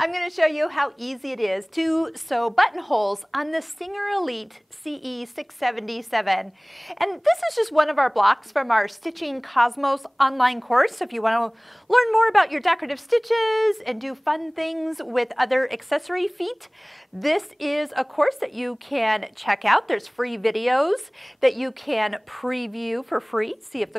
I'm going to show you how easy it is to sew buttonholes on the Singer Elite CE677. And this is just one of our blocks from our Stitching Cosmos online course. So if you want to learn more about your decorative stitches and do fun things with other accessory feet, this is a course that you can check out. There's free videos that you can preview for free, see if the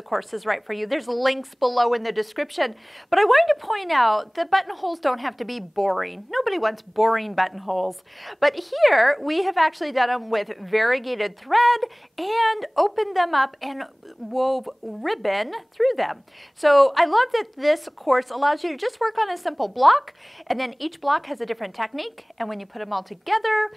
course is right for you. There's links below in the description. But I wanted to point out that buttonholes don't have to be boring. Nobody wants boring buttonholes. But here we have actually done them with variegated thread and opened them up and wove ribbon through them. So I love that this course allows you to just work on a simple block and then each block has a different technique and when you put them all together,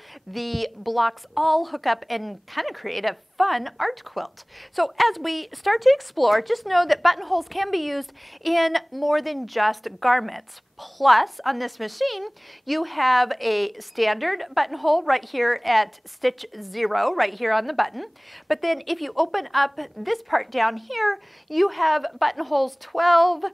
the blocks all hook up and kind of create a fun art quilt. So as we start to explore, just know that buttonholes can be used in more than just garments. Plus, on this machine, you have a standard buttonhole right here at stitch zero, right here on the button. But then if you open up this part down here, you have buttonholes 12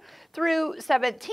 through 17,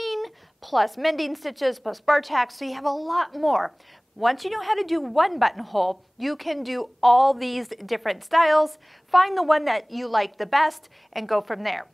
plus mending stitches, plus bar tacks, so you have a lot more. Once you know how to do one buttonhole, you can do all these different styles, find the one that you like the best, and go from there.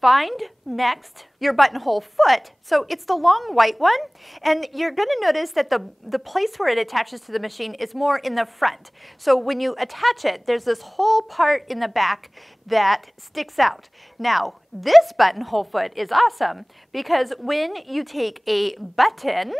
Find next your buttonhole foot. So it's the long white one, and you're gonna notice that the, the place where it attaches to the machine is more in the front. So when you attach it, there's this whole part in the back that sticks out. Now, this buttonhole foot is awesome because when you take a button,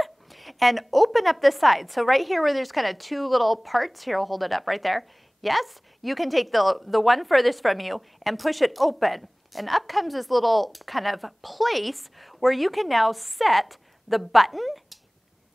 and open up the side. So right here where there's kind of two little parts, here I'll hold it up right there. Yes, you can take the, the one furthest from you and push it open. And up comes this little kind of place where you can now set the button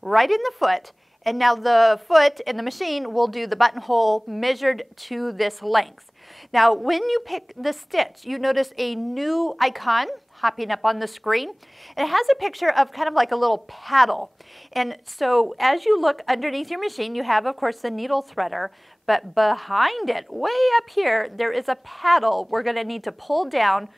right in the foot and now the foot and the machine will do the buttonhole measured to this length. Now when you pick the stitch, you notice a new icon hopping up on the screen. It has a picture of kind of like a little paddle. And so as you look underneath your machine, you have, of course, the needle threader, but behind it, way up here, there is a paddle we're going to need to pull down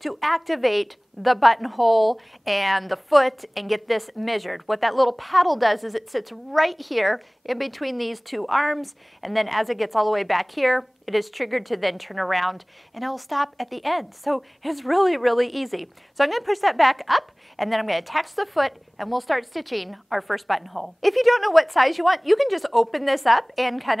to activate the buttonhole and the foot and get this measured. What that little paddle does is it sits right here in between these two arms, and then as it gets all the way back here, it is triggered to then turn around and it will stop at the end. So it's really, really easy. So I'm going to push that back up and then I'm going to attach the foot and we'll start stitching our first buttonhole. If you don't know what size you want, you can just open this up and kind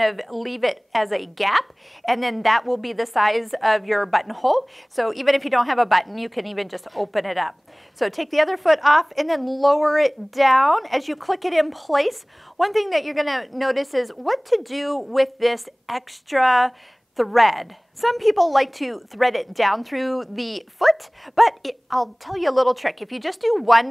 of leave it as a gap and then that will be the size of your buttonhole. So even if you don't have a button, you can even just open it up. So take the other foot off and then lower it down as you click it in place. One thing that you're going to notice is what to do with this extra thread. Some people like to thread it down through the foot, but it, I'll tell you a little trick. If you just do one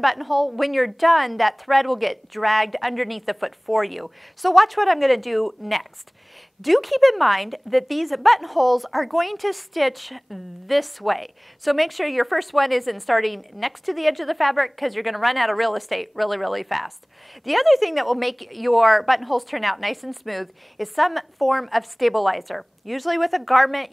buttonhole, when you're done, that thread will get dragged underneath the foot for you. So watch what I'm going to do next. Do keep in mind that these buttonholes are going to stitch this way. So make sure your first one isn't starting next to the edge of the fabric because you're going to run out of real estate really, really fast. The other thing that will make your buttonholes turn out nice and smooth is some form of stabilizer. Usually with a garment,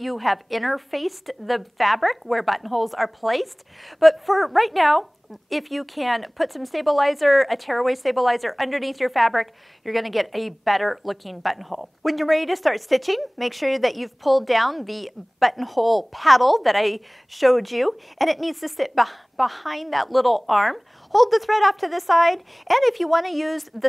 you have interfaced the fabric where buttonholes are placed. But for right now, if you can put some stabilizer, a tearaway stabilizer underneath your fabric, you're gonna get a better looking buttonhole. When you're ready to start stitching, make sure that you've pulled down the buttonhole paddle that I showed you, and it needs to sit behind that little arm. Hold the thread off to the side, and if you wanna use the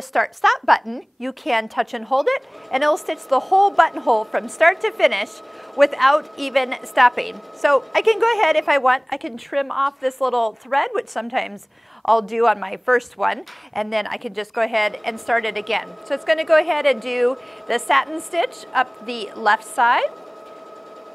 start stop button, you can touch and hold it, and it'll stitch the whole buttonhole from start to finish without even stopping. So I can go ahead if I want, I can trim off this little thread, which sometimes I'll do on my first one, and then I can just go ahead and start it again. So it's gonna go ahead and do the satin stitch up the left side,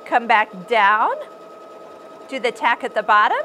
come back down, do the tack at the bottom,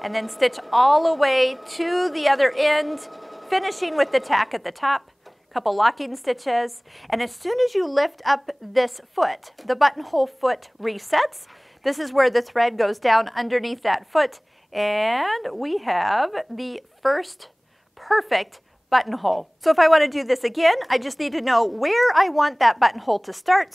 and then stitch all the way to the other end, finishing with the tack at the top, couple locking stitches, and as soon as you lift up this foot, the buttonhole foot resets. This is where the thread goes down underneath that foot, and we have the first perfect buttonhole. So if I want to do this again, I just need to know where I want that buttonhole to start.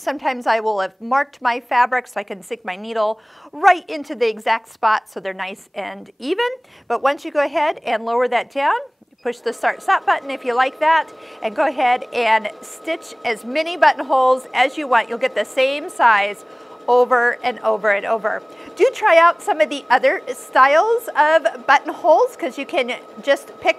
Sometimes I will have marked my fabric so I can sink my needle right into the exact spot so they're nice and even. But once you go ahead and lower that down, Push the start stop button if you like that and go ahead and stitch as many buttonholes as you want. You'll get the same size over and over and over. Do try out some of the other styles of buttonholes because you can just pick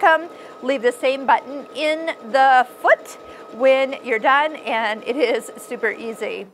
them, leave the same button in the foot when you're done and it is super easy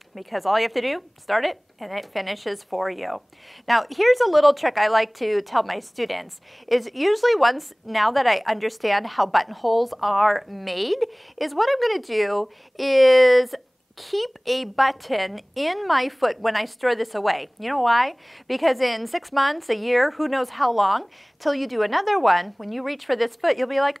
because all you have to do, start it and it finishes for you. Now here's a little trick I like to tell my students is usually once now that I understand how buttonholes are made is what I'm going to do is keep a button in my foot when I store this away. You know why? Because in six months, a year, who knows how long, till you do another one, when you reach for this foot, you'll be like,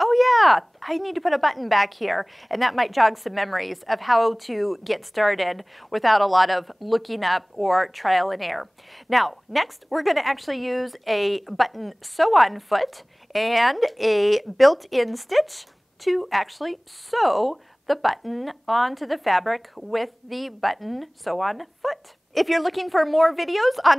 oh yeah, I need to put a button back here. And that might jog some memories of how to get started without a lot of looking up or trial and error. Now, next, we're gonna actually use a button sew-on foot and a built-in stitch to actually sew the button onto the fabric with the button sew-on foot. If you're looking for more videos on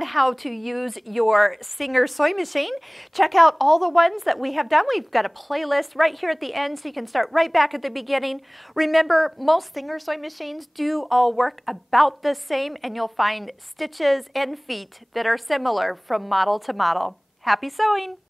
how to use your Singer sewing machine, check out all the ones that we have done. We've got a playlist right here at the end so you can start right back at the beginning. Remember, most Singer sewing machines do all work about the same and you'll find stitches and feet that are similar from model to model. Happy sewing!